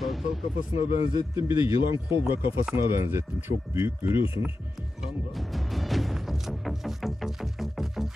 kartal kafasına benzettim. Bir de yılan kobra kafasına benzettim. Çok büyük görüyorsunuz.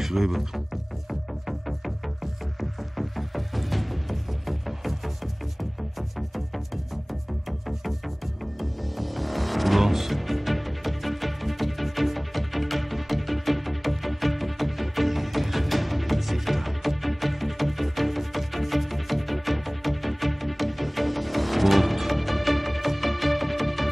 Şuraya bakın.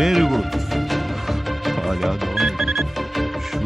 Very good. Hala devam. Şu...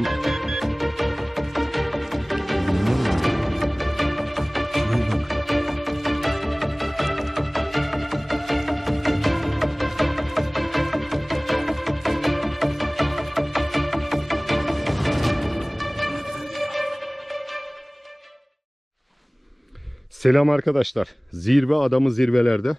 Selam arkadaşlar. Zirve adamı zirvelerde.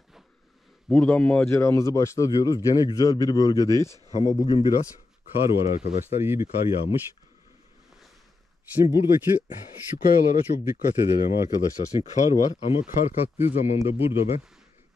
Buradan maceramızı başla diyoruz. Gene güzel bir bölgedeyiz. Ama bugün biraz kar var arkadaşlar. İyi bir kar yağmış. Şimdi buradaki şu kayalara çok dikkat edelim arkadaşlar. Şimdi kar var ama kar kalktığı zaman da burada ben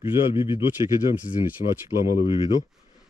güzel bir video çekeceğim sizin için. Açıklamalı bir video.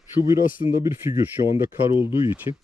Şu bir aslında bir figür. Şu anda kar olduğu için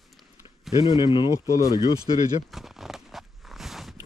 en önemli noktaları göstereceğim.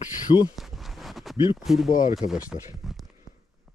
Şu bir kurbağa arkadaşlar.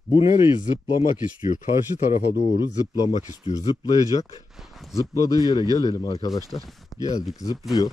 Bu nereyi zıplamak istiyor? Karşı tarafa doğru zıplamak istiyor. Zıplayacak. Zıpladığı yere gelelim arkadaşlar. Geldik zıplıyor.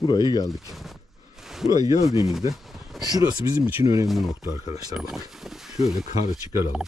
Burayı geldik. Buraya geldiğimizde şurası bizim için önemli nokta arkadaşlar. Bak. Şöyle karı çıkaralım.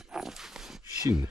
Şimdi.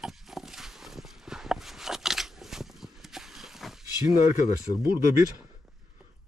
Şimdi arkadaşlar burada bir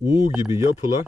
U gibi yapılan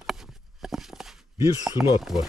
bir sunak var.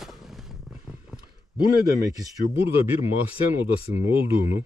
Bu ne demek istiyor? Burada bir mahzen odasının olduğunu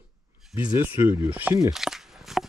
bize söylüyor. Şimdi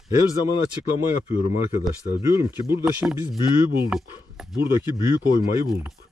her zaman açıklama yapıyorum arkadaşlar. Diyorum ki burada şimdi biz büyüğü bulduk. Buradaki büyük oymayı bulduk.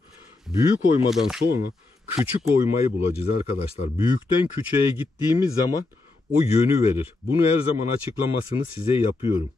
Büyük oymadan sonra küçük oymayı bulacağız arkadaşlar. Büyükten küçüğe gittiğimiz zaman o yönü verir. Bunu her zaman açıklamasını size yapıyorum.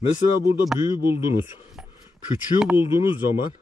Mesela burada büyüğü buldunuz. Küçüğü bulduğunuz zaman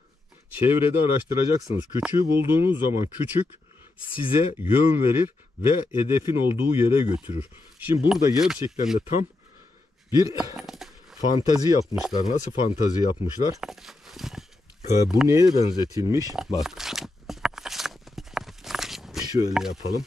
çevrede araştıracaksınız. Küçüğü bulduğunuz zaman küçük size yön verir ve hedefin olduğu yere götürür. Şimdi burada gerçekten de tam bir fantazi yapmışlar. Nasıl fantazi yapmışlar? Ee, bu neye benzetilmiş? Bak. Şöyle yapalım.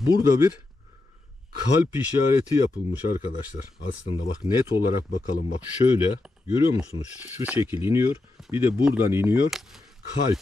Burada bir kalp işareti yapılmış arkadaşlar. Aslında bak net olarak bakalım. Bak şöyle görüyor musunuz? Şu şekil iniyor. Bir de buradan iniyor. Kalp.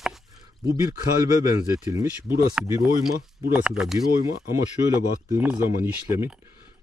Bu bir kalbe benzetilmiş. Burası bir oyma, burası da bir oyma ama şöyle baktığımız zaman işlemin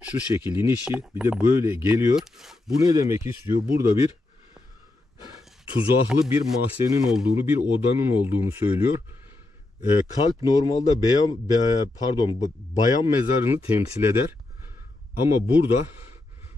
şu şekil inişi bir de böyle geliyor. Bu ne demek istiyor? Burada bir tuzaklı bir mahzenin olduğunu, bir odanın olduğunu söylüyor. Ee, kalp normalde beyan, be, pardon bayan mezarını temsil eder. Ama burada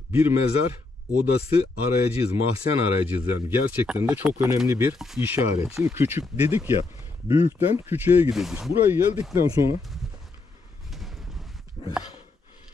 bir mezar odası arayacağız, mahzen arayacağız yani. Gerçekten de çok önemli bir işaret. Şimdi küçük dedik ya, büyükten küçüğe gideceğiz. Buraya geldikten sonra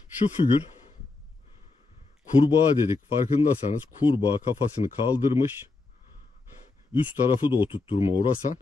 şu figür kurbağa dedik. Farkındaysanız kurbağa kafasını kaldırmış. Üst tarafı da oturtturma orasan.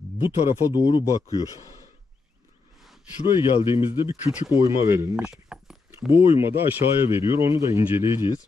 Bu tarafa doğru bakıyor. Şuraya geldiğimizde bir küçük oyma verilmiş. Bu oyma da aşağıya veriyor. Onu da inceleyeceğiz.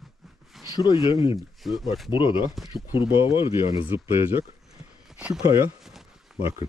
Şuraya gelmeyeyim. Bak burada şu kurbağa vardı yani zıplayacak. Şu kaya bakın.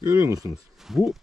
Görüyor musunuz? Bu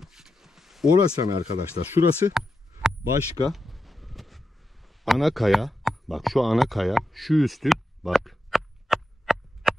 Orasan arkadaşlar. Şurası başka ana kaya. Bak şu ana kaya. Şu üstü bak.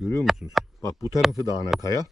Görüyor musunuz? Bak bu tarafı da ana kaya.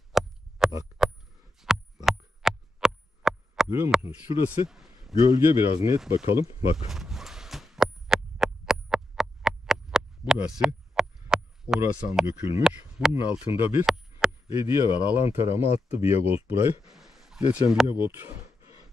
Bak. Bak. Görüyor musunuz? Şurası gölge biraz net bakalım. Bak. Burası orasan dökülmüş. Bunun altında bir hediye var. Alan tarama attı Viagold burayı. Geçen Viagold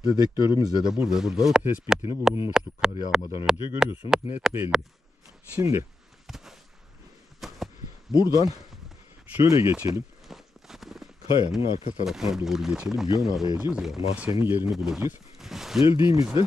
dedektörümüzle de burada burada tespitini bulunmuştuk kar yağmadan önce. Görüyorsunuz net belli. Şimdi buradan şöyle geçelim. Kayanın arka tarafına doğru geçelim. Yön arayacağız ya. Mahzenin yerini bulacağız. Geldiğimizde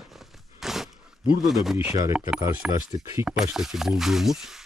burada da bir işaretle karşılaştık. İlk baştaki bulduğumuz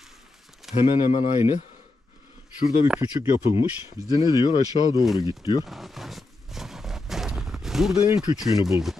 hemen hemen aynı. Şurada bir küçük yapılmış. Bizde ne diyor? Aşağı doğru git diyor. Burada en küçüğünü bulduk.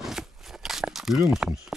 Görüyor musunuz?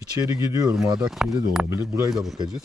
İçeri gidiyorum. Adakinde de olabilir. Burayı da bakacağız.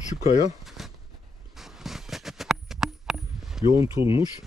Şu kaya yontulmuş.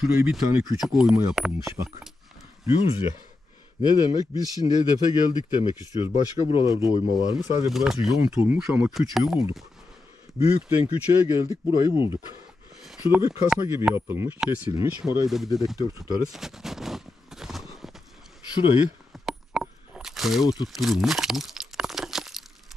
Şuraya bir tane küçük oyma yapılmış bak. Diyoruz ya. Ne demek? Biz şimdi hedefe geldik demek istiyoruz. Başka buralarda oyma var mı? Sadece burası yontulmuş ama küçüğü bulduk. Büyükten küçüğe geldik. Burayı bulduk. Şurada bir kasa gibi yapılmış, kesilmiş. Orayı da bir dedektör tutarız. Şurayı kaya oturtturulmuş.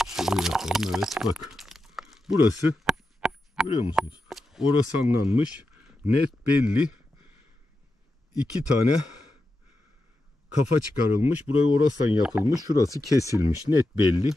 Şöyle yapalım. Evet bak. Burası görüyor musunuz? Orası anlanmış. Net belli. iki tane kafa çıkarılmış. Buraya orasan yapılmış. Şurası kesilmiş. Net belli.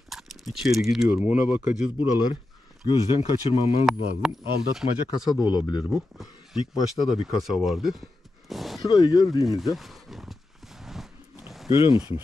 İçeri gidiyorum. Ona bakacağız. Buraları gözden kaçırmamamız lazım. Aldatmaca kasa da olabilir bu. İlk başta da bir kasa vardı. Şuraya geldiğimizde görüyor musunuz?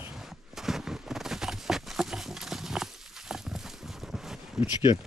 Üçgen.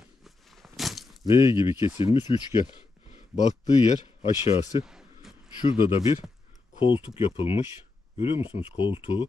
V gibi kesilmiş üçgen. Baktığı yer aşağısı. Şurada da bir koltuk yapılmış. Görüyor musunuz koltuğu?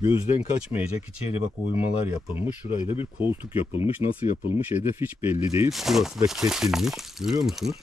Gözden kaçmayacak. İçeri bak oymalar yapılmış. Şuraya da bir koltuk yapılmış. Nasıl yapılmış? Hedef hiç belli değil. Şurası da kesilmiş. Görüyor musunuz?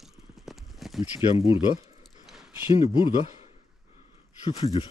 Üçgen burada. Şimdi burada şu figür.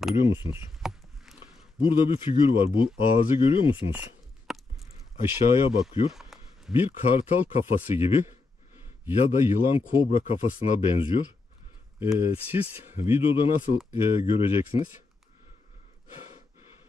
Görüyor musunuz? Burada bir figür var. Bu ağzı görüyor musunuz? Aşağıya bakıyor. Bir kartal kafası gibi ya da yılan kobra kafasına benziyor. Ee, siz videoda nasıl e, göreceksiniz?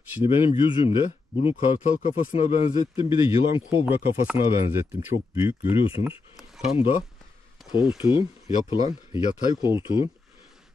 Şimdi benim gözümde bunu kartal kafasına benzettim. Bir de yılan kobra kafasına benzettim. Çok büyük görüyorsunuz. Tam da koltuğun yapılan yatay koltuğun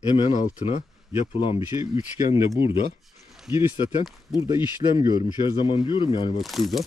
hemen altına yapılan bir şey. Üçgen de burada. Giriş zaten burada işlem görmüş. Her zaman diyorum yani bak şurada.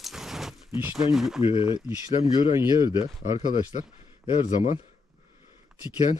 İşlem, e, işlem gören yerde arkadaşlar her zaman tiken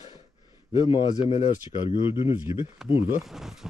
ve malzemeler çıkar. Gördüğünüz gibi burada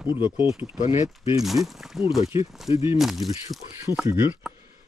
burada koltukta net belli. Buradaki dediğimiz gibi şu şu figür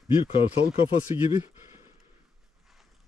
bir kartal kafası gibi.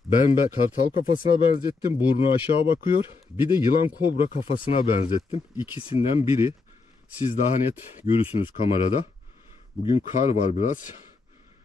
Ben, ben kartal kafasına benzettim. Burnu aşağı bakıyor. Bir de yılan kobra kafasına benzettim. İkisinden biri. Siz daha net görürsünüz kamerada. Bugün kar var biraz.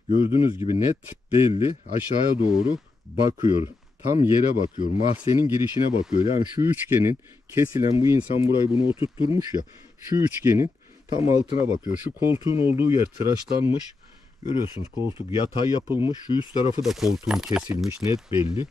Gördüğünüz gibi net belli. Aşağıya doğru bakıyor tam yere bakıyor. Mahzenin girişine bakıyor. Yani şu üçgenin kesilen bu insan burayı bunu oturtturmuş ya. Şu üçgenin tam altına bakıyor. Şu koltuğun olduğu yer tıraşlanmış. Görüyorsunuz koltuk yatay yapılmış. Şu üst tarafı da koltuğun kesilmiş net belli.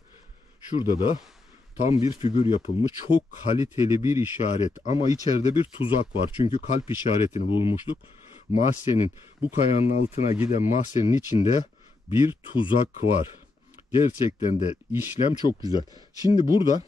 Şurada da tam bir figür yapılmış. Çok kaliteli bir işaret ama içeride bir tuzak var. Çünkü kalp işaretini bulmuştuk. Mahzenin bu kayanın altına giden mahzenin içinde bir tuzak var. Gerçekten de işlem çok güzel. Şimdi burada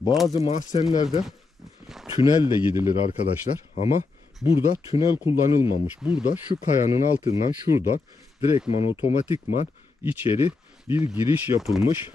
bazı mahzenlerde tünelle gidilir arkadaşlar. Ama burada tünel kullanılmamış. Burada şu kayanın altından şuradan direktman otomatikman içeri bir giriş yapılmış.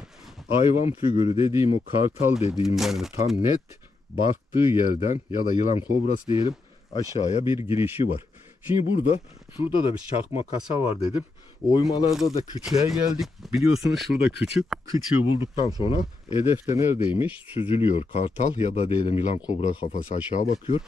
Hayvan figürü dediğim o kartal dediğim yani tam net baktığı yerden ya da yılan kobrası diyelim aşağıya bir girişi var. Şimdi burada şurada da bir çakma kasa var dedim. Oymalarda da küçüğe geldik. Biliyorsunuz şurada küçük. Küçüğü bulduktan sonra hedef de neredeymiş? Süzülüyor. Kartal ya da diyelim yılan kobra kafası aşağı bakıyor.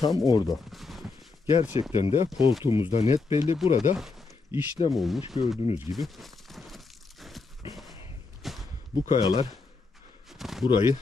Tam orada. Gerçekten de koltuğumuzda net belli. Burada işlem olmuş gördüğünüz gibi. Bu kayalar burayı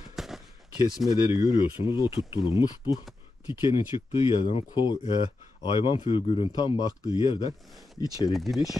kesmeleri görüyorsunuz. O tutturulmuş. Bu tikenin çıktığı yerden ko, e, hayvan figürün tam baktığı yerden içeri giriş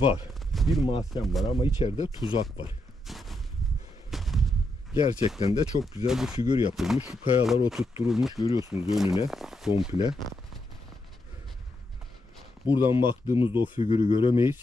var. Bir mahzen var ama içeride tuzak var. Gerçekten de çok güzel bir figür yapılmış. Şu kayalar oturtturulmuş görüyorsunuz önüne komple. Buradan baktığımızda o figürü göremeyiz.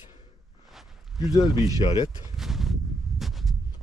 Güzel bir işaret.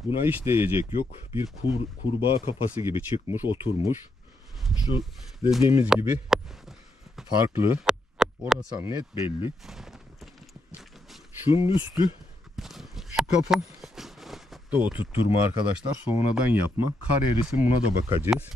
Buna hiç değecek yok. Bir kur, kurbağa kafası gibi çıkmış, oturmuş. Şu dediğimiz gibi farklı. Orası net belli. Şunun üstü şu kafa da oturtturma arkadaşlar. Sonradan yapma. Kar erisi buna da bakacağız.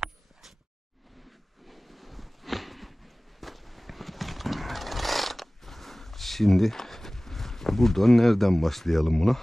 Şimdi Buradan nereden başlayalım buna?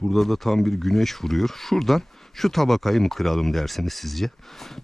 Burada da tam bir güneş vuruyor. Şuradan şu tabakayı mı kıralım dersiniz sizce?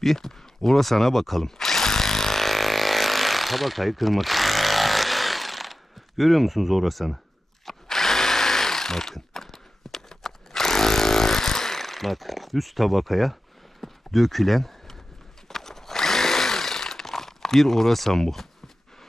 Bir orasana bakalım. Tabakayı kırmak. Görüyor musunuz orasanı? Bakın. Bak üst tabakaya dökülen bir orasan bu.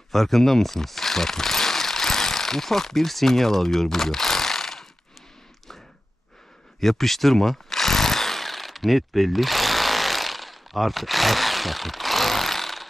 Farkında mısınız? Bakın. Ufak bir sinyal alıyor burada. Yapıştırma. Net belli. Artı, artı bakın.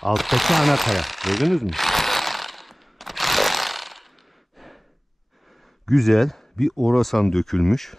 Alttaki ana kaya. Gördünüz mü? Güzel bir orasan dökülmüş.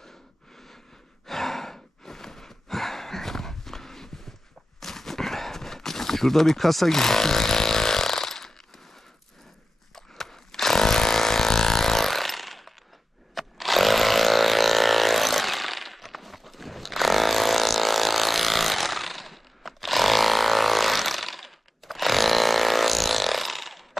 Şurada bir kasa gibi.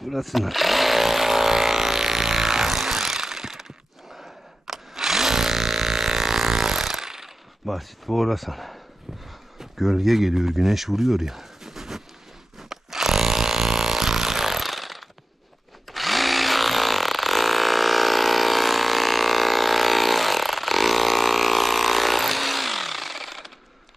Burasına. Basit bu orasan. Gölge geliyor, güneş vuruyor ya.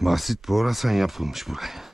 Basit bir orasan yapılmış buraya.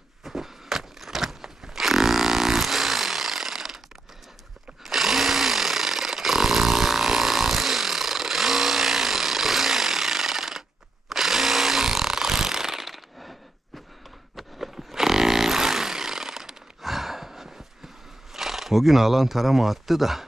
O gün alan tarama attı da.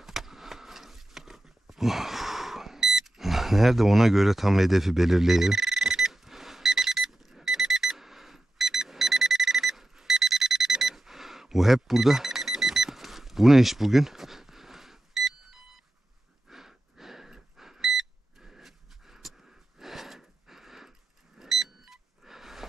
Uf. Nerede ona göre tam hedefi belirleyelim. Bu hep burada. Bu ne iş bugün?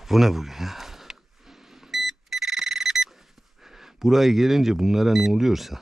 Bu ne bugün ya? Buraya gelince bunlara ne oluyorsa.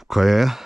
Bu kayaya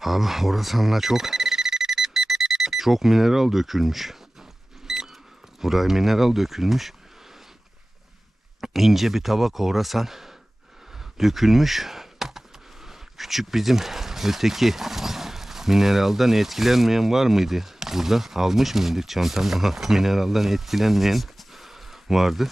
abi orasanla çok çok mineral dökülmüş. Buraya mineral dökülmüş. İnce bir tabak orasan dökülmüş. Küçük bizim öteki mineraldan etkilenmeyen var mıydı? Burada almış mıydık çantam? Aha, mineraldan etkilenmeyen vardı.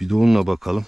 Bir de onunla bakalım.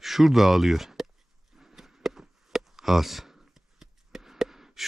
Şurada ağlıyor. Az.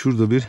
Şurada bir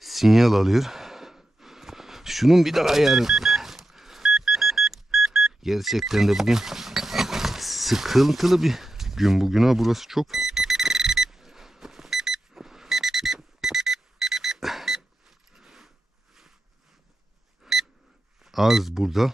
sinyal alıyor. Şunun bir daha ayarı. Gerçekten de bugün sıkıntılı bir gün bugün ha burası çok. Az burada.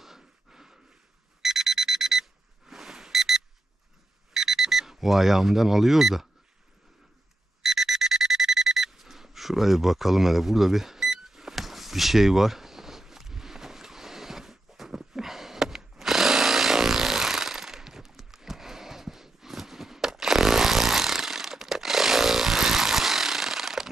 O ayağımdan alıyor da. Şuraya bakalım hele. Burada bir bir şey var.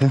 Heh.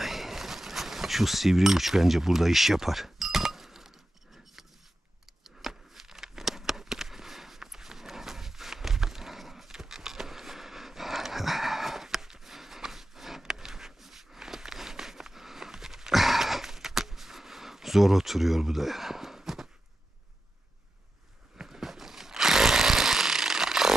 Ay, Şu sivri uç bence burada iş yapar. Zor oturuyor bu da ya.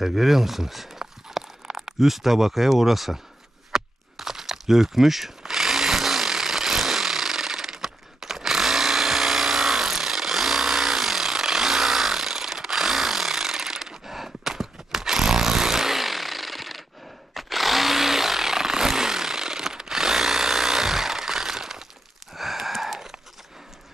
Arkadaşlar görüyor musunuz? Üst tabakaya orasan. Dökmüş.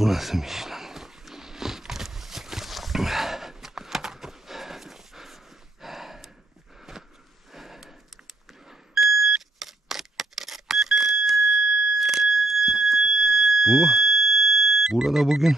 Bu nasıl iş lan? Bu burada bugün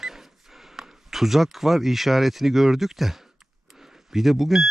tuzak var işaretini gördük de bir de bugün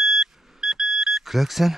Kraksen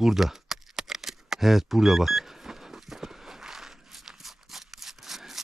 burada. Evet burada bak.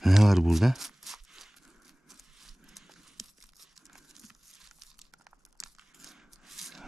Ne var burada?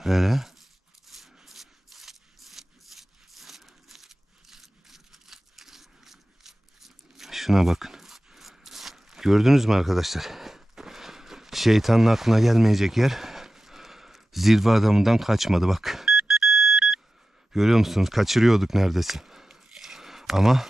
Öyle. Şuna bakın. Gördünüz mü arkadaşlar? Şeytanın aklına gelmeyecek yer zirve adamından kaçmadı bak. Görüyor musunuz? Kaçırıyorduk neredeyse. Ama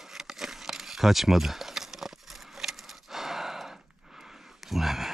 kaçmadı. Bu ne be?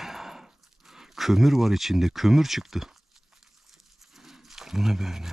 Kömür var içinde. Kömür çıktı. Bu ne böyle?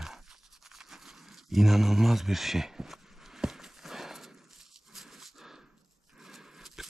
İnanılmaz bir şey.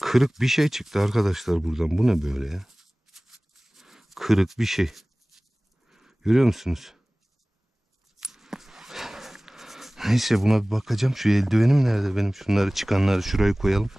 Kırık bir şey çıktı arkadaşlar buradan. Bu ne böyle ya? Kırık bir şey. Görüyor musunuz? Neyse buna bir bakacağım. Şu eldivenim nerede benim? Şunları çıkanları şuraya koyalım.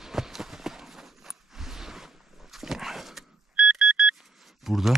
Burada.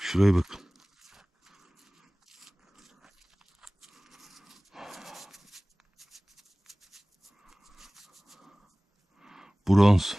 Şuraya bakın. Bronz.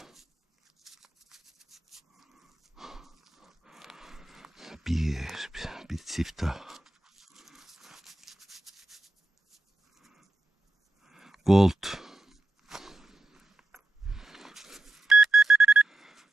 Bir, bir, bir siftah. Gold.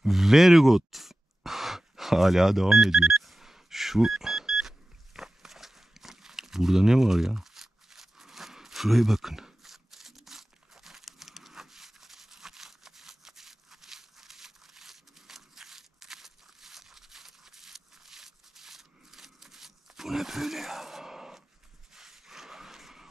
Very good. Hala devam ediyor. Şu Burada ne var ya? Şuraya bakın. Bu ne böyle ya?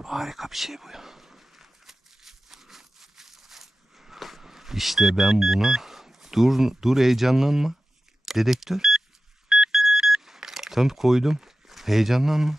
Harika bir şey bu ya. İşte ben buna dur dur heyecanlanma. Dedektör. Tam koydum. Heyecanlanma.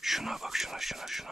Şuna bak şuna şuna şuna.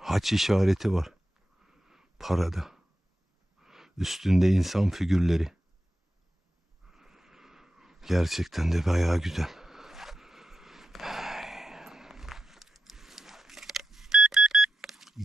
Haç işareti var. Parada. Üstünde insan figürleri. Gerçekten de bayağı güzel.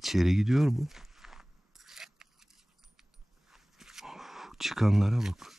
İçeri gidiyor bu. Çıkanlara bak.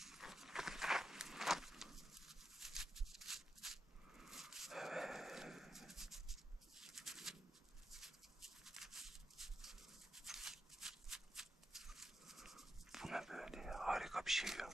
Bu ne böyle? Harika bir şey ya.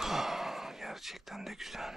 Ah, gerçekten de güzel.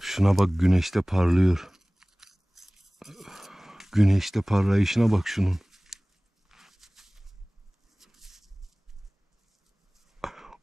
Şuna bak güneşte parlıyor. Güneşte parlayışına bak şunun.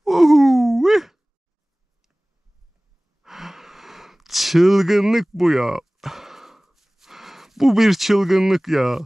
Ohu! Çılgınlık bu ya. Bu bir çılgınlık ya.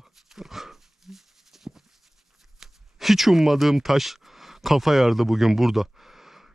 Hiç ummadığım taş kafa yardı bugün burada.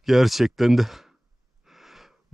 Gerçekten de.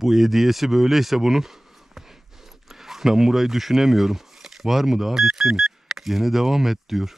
Bu hediyesi böyleyse bunun. Ben burayı düşünemiyorum. Var mı daha bitti mi? Yine devam et diyor.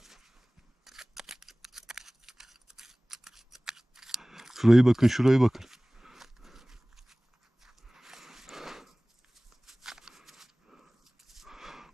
Şurayı bakın şurayı bakın.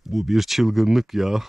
Bu bir çılgınlık ya.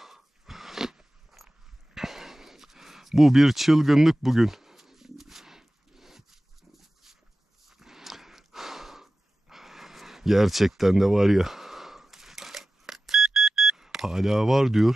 Bu bir çılgınlık bugün. Gerçekten de var ya. Hala var diyor.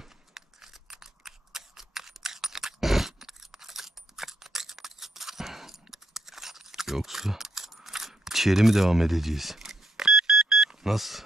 Yoksa içeri mi devam edeceğiz? Nasıl?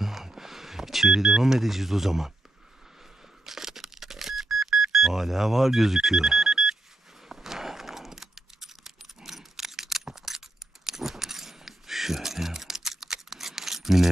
İçeri devam edeceğiz o zaman. Hala var gözüküyor.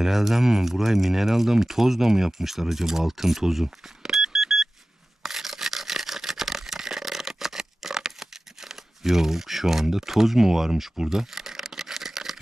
Mineralden mi? Burayı mineralden mi? Tozla mı yapmışlar acaba altın tozu? Yok şu anda toz mu varmış burada?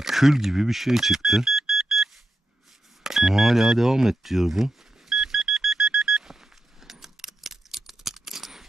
Kül gibi bir şey çıktı. Ama hala devam et diyor bu.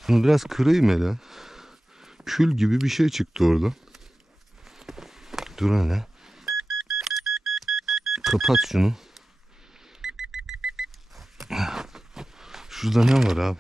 Bunu biraz kırayım hele. Kül gibi bir şey çıktı orada. Dur hele. Kapat şunu. Şurada ne var abi?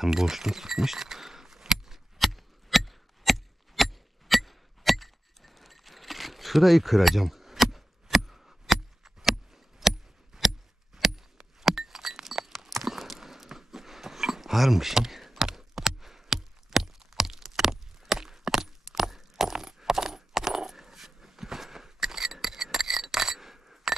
Zaten boşluk gitmiş. Şurayı kıracağım. Var mı şey?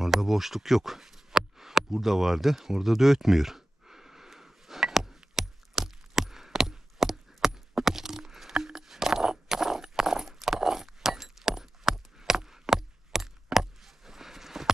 Orada boşluk yok. Burada vardı. Orada da ötmüyor.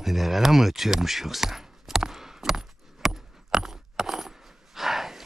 Nereye mı ötüyormuş yoksa?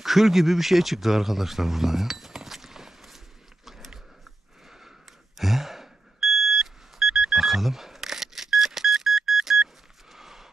Kül gibi bir şey çıktı arkadaşlar buradan ya. Bakalım.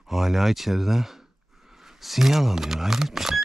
Hala içeriden sinyal alıyor. Hayret bir şey.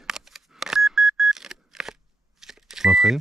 Bakayım.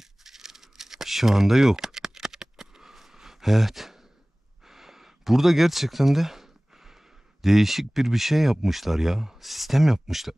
Şu anda yok. Evet. Burada gerçekten de değişik bir bir şey yapmışlar ya. Sistem yapmışlar.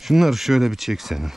Şunları şöyle bir çeksene.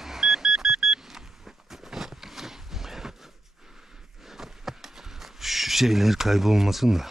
Şu şeyler kaybolmasın da.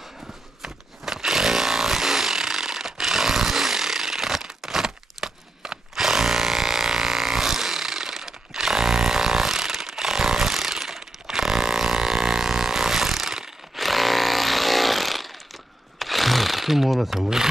Tutun orası burası.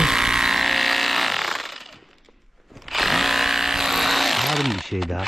Var mı bir şey daha?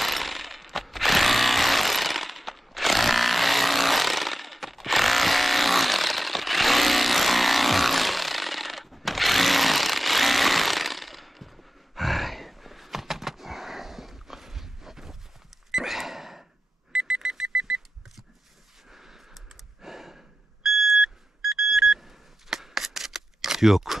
Yok.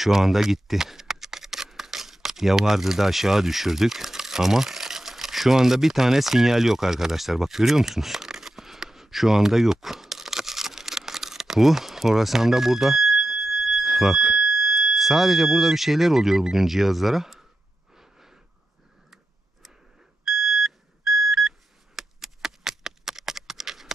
Şu anda gitti. Ya vardı da aşağı düşürdük ama şu anda bir tane sinyal yok arkadaşlar. Bak görüyor musunuz? Şu anda yok. Bu Horasan da burada. Bak. Sadece burada bir şeyler oluyor bugün cihazlara.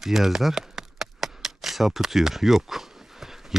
Cihazlar sapıtıyor. Yok.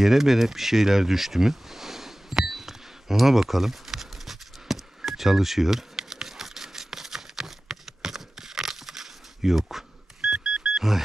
Yere bere bir şeyler düştü mü? Ona bakalım. Çalışıyor. Yok. Ay.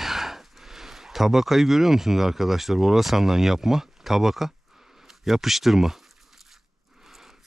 Tabakayı görüyor musunuz arkadaşlar? Orasandan yapma. Tabaka. Yapıştırma.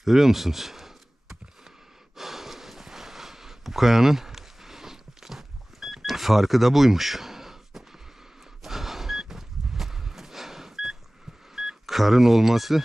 Görüyor musunuz? Bu kayanın farkı da buymuş. Karın olması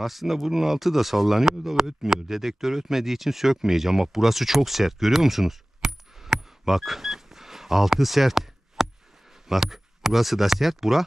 aslında bunun altı da sallanıyor da ötmüyor. Dedektör ötmediği için sökmeyeceğim. Bak burası çok sert görüyor musunuz? Bak altı sert. Bak burası da sert. Bura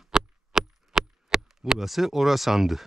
Burası orasandı.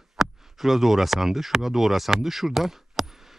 Şurada orasandı. Şurada orasandı. Şuradan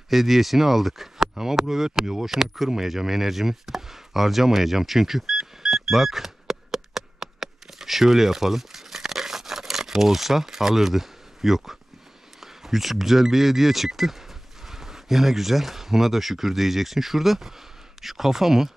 hediyesini aldık. Ama burayı ötmüyor. Boşuna kırmayacağım enerjimi. Harcamayacağım. Çünkü bak şöyle yapalım. Olsa alırdı. Yok. Güzel bir hediye çıktı. Yine güzel. Buna da şükür diyeceksin. Şurada şu kafa mı?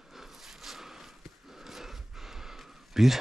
Bir.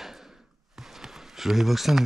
Şuraya baksana.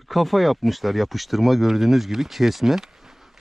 Bir kafa yapmışlar yapıştırma gördüğünüz gibi kesme.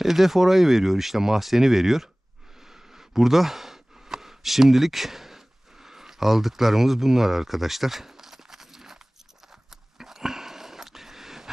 Hedef orayı veriyor işte mahzeni veriyor. Burada şimdilik aldıklarımız bunlar arkadaşlar.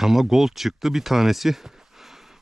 Ama gold çıktı bir tanesi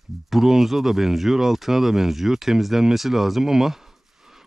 bronza da benziyor altına da benziyor temizlenmesi lazım ama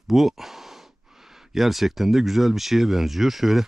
bu gerçekten de güzel bir şeye benziyor. Şöyle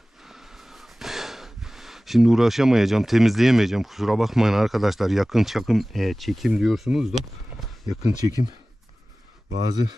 Şimdi uğraşamayacağım, temizleyemeyeceğim. Kusura bakmayın arkadaşlar. Yakın çekim, e, çekim diyorsunuz da yakın çekim bazı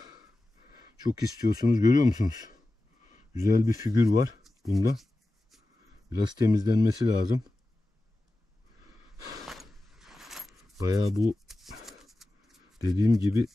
çok istiyorsunuz. Görüyor musunuz? Güzel bir figür var bunda. Biraz temizlenmesi lazım. Bayağı bu dediğim gibi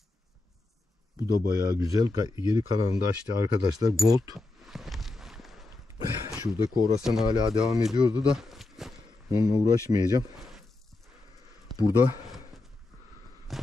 bu da bayağı güzel. Geri kalanında işte arkadaşlar gold. Şuradaki orasan hala devam ediyordu da onunla uğraşmayacağım. Burada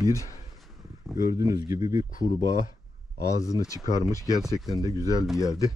bir gördüğünüz gibi bir kurbağa ağzını çıkarmış. Gerçekten de güzel bir yerdi.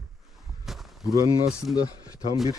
Buranın aslında tam bir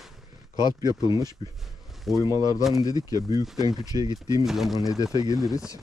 kalp yapılmış bir oymalardan dedik ya büyükten küçüğe gittiğimiz zaman hedefe geliriz.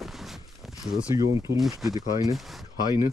Şurası yontulmuş dedik aynı aynı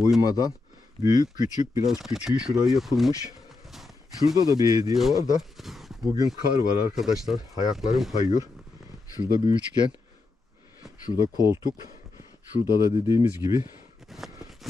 oymadan büyük küçük biraz küçüğü şuraya yapılmış. Şurada da bir hediye var da bugün kar var arkadaşlar. Ayaklarım kayıyor. Şurada bir üçgen. Şurada koltuk. Şurada da dediğimiz gibi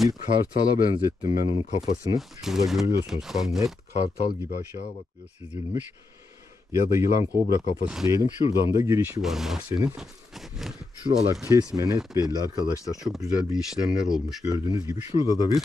bir kartala benzettim ben onun kafasını. Şurada görüyorsunuz tam net kartal gibi aşağı bakıyor süzülmüş. Ya da yılan kobra kafası diyelim. Şuradan da girişi var mahzenin. Şuralar kesme net belli arkadaşlar. Çok güzel bir işlemler olmuş gördüğünüz gibi. Şurada da bir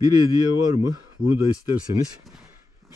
bir hediye var mı? Bunu da isterseniz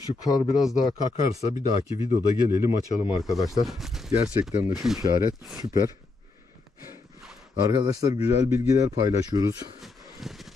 şu kar biraz daha kakarsa bir dahaki videoda gelelim açalım arkadaşlar. Gerçekten de şu işaret süper. Arkadaşlar güzel bilgiler paylaşıyoruz.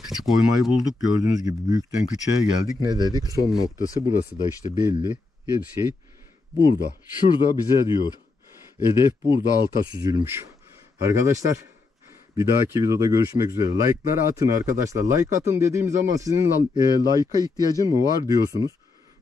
Küçük oymayı bulduk gördüğünüz gibi büyükten küçüğe geldik. Ne dedik? Son noktası burası da işte belli. Her şey burada. Şurada bize diyor. Hedef burada alta süzülmüş. Arkadaşlar bir dahaki videoda görüşmek üzere. Like'ları atın arkadaşlar. Like atın dediğim zaman sizin e, like'a ihtiyacın mı var diyorsunuz.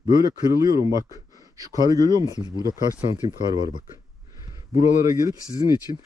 Böyle kırılıyorum bak. Şu karı görüyor musunuz? Burada kaç santim kar var bak. Buralara gelip sizin için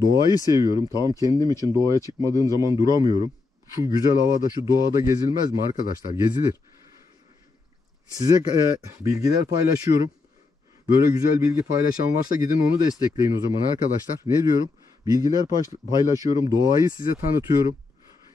doğayı seviyorum. Tamam kendim için doğaya çıkmadığım zaman duramıyorum. Şu güzel havada şu doğada gezilmez mi arkadaşlar? Gezilir. Size e, bilgiler paylaşıyorum. Böyle güzel bilgi paylaşan varsa gidin onu destekleyin o zaman arkadaşlar. Ne diyorum? Bilgiler paylaşıyorum. Doğayı size tanıtıyorum.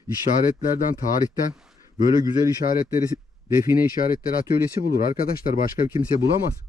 İşaretlerden, tarihten böyle güzel işaretleri define işaretleri atölyesi bulur arkadaşlar. Başka kimse bulamaz.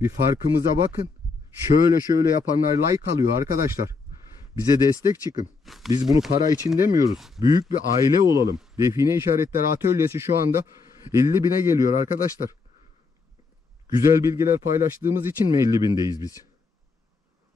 Bir farkımıza bakın. Şöyle şöyle yapanlar like alıyor arkadaşlar. Bize destek çıkın. Biz bunu para için demiyoruz. Büyük bir aile olalım. Define işaretleri atölyesi şu anda 50 bine geliyor arkadaşlar. Güzel bilgiler paylaştığımız için mi 50 bindeyiz biz?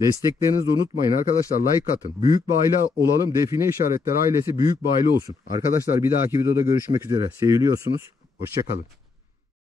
Desteklerinizi unutmayın arkadaşlar. Like atın. Büyük bir aile olalım. Define işaretler ailesi büyük bir aile olsun. Arkadaşlar bir dahaki videoda görüşmek üzere. Seviliyorsunuz. Hoşçakalın.